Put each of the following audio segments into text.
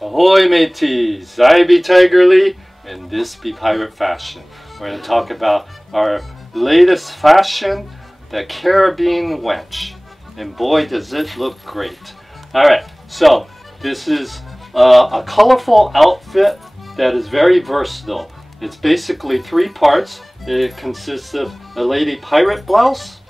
Ahoy mateys, I be Tiger Lee and this be Pirate Fashion. We're going to talk about our latest fashion, the Caribbean Wench. And boy does it look great. Alright, so this is uh, a colorful outfit that is very versatile. It's basically three parts. It consists of a lady pirate blouse,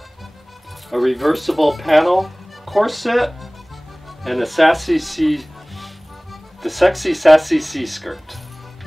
a reversible panel corset, and a sassy sea the sexy sassy sea skirt.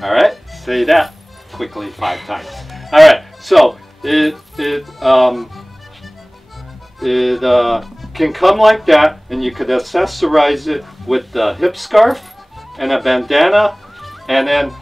All right, say that quickly five times. All right, so it it um, it uh, can come like that, and you could accessorize it with the hip scarf and a bandana, and then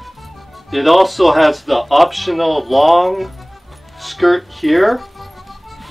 it also has the optional long skirt here,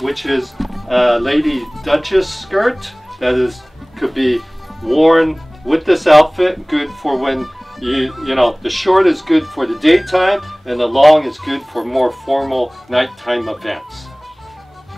which is a Lady Duchess skirt that is could be worn with this outfit, good for when you, you know, the short is good for the daytime and the long is good for more formal nighttime events.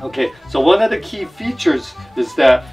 Okay, so one of the key features is that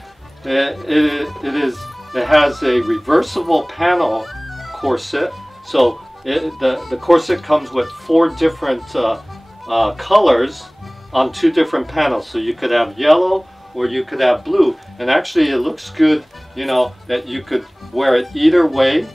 it, it, it is it has a reversible panel corset. So it, the, the corset comes with four different uh, uh, colors on two different panels. So you could have yellow or you could have blue. And actually it looks good, you know, that you could wear it either way.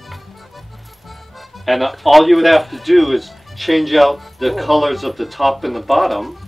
And all you would have to do is change out the oh. colors of the top and the bottom.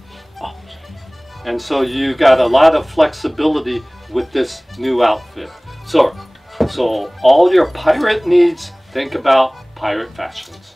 And so you got a lot of flexibility with this new outfit. So, so all your pirate needs, think about pirate fashions.